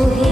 Okay.